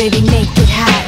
baby, make it hot.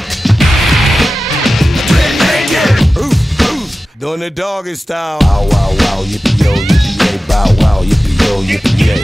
Ooh, ooh, doing the doggy style. Wow, wow, wow, yippee yo, yippee yay, bow wow, yippee yo, yippee yay.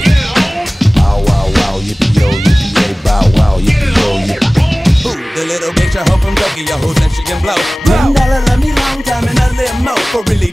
Bow wow, wow, yippee yo, yippee yay, bow wow, yippee yo, yippee. Ooh, the little bitch I hope I'm lucky, Tokyo who's that she can blow. One dollar, love me long time and I live more for really.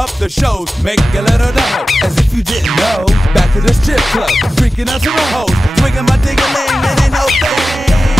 Up the shows, make a little dough. As if you didn't know. Back to the strip club, freaking out some hoes, swinging my ding a ling, it ain't no thing.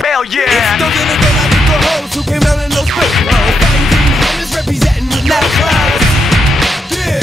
Hell yeah! It's still gonna get out the hoes who came out in those fake clothes. It's representing the now class. Yeah,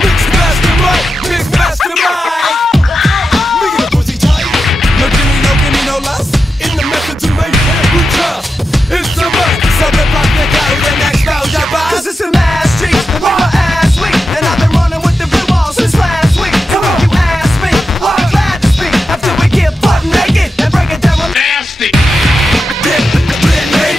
mix master Mike, mix master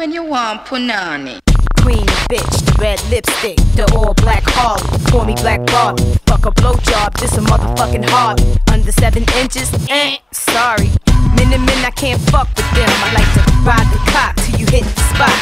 when you want punani. Queen bitch, the red lipstick, the all black Harley. Call me Black Barbie. Fuck a blowjob, this a motherfucking hobby. Under seven inches, eh, sorry. Men and men, I can't fuck with them. I like to ride the cock till you hit the spot.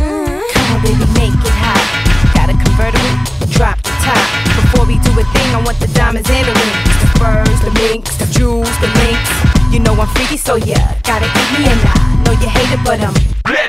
Come on, baby, make it hot. Got a convertible, drop the top. Before we do a thing, I want the diamonds and the rings. The furs, the minks, the jewels, the links. You know I'm freaky, so yeah,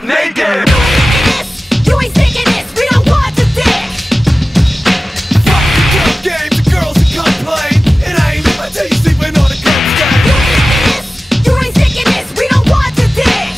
naked! you ain't this, we don't want dick. Fuck the game, the girls that complain. And I ain't never tell you sleeping on a cum stack. You ain't this, you ain't this, we don't want dick.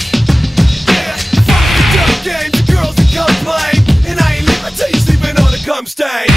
Yeah, fuck the game, the girls that complain. And I ain't never tell you sleeping on a cum stain.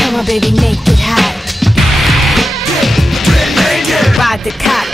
Come on, baby, make it hot. Ride the cock till you hit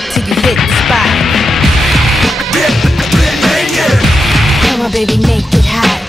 baby, make it hot.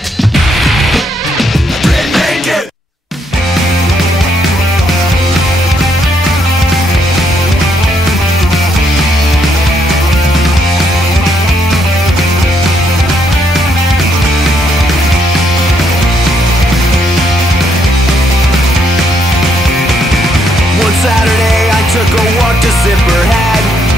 One Saturday I took a walk to Zipperhead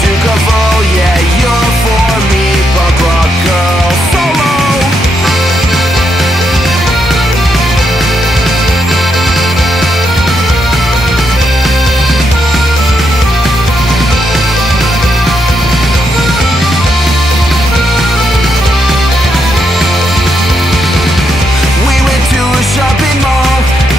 To of all, yeah.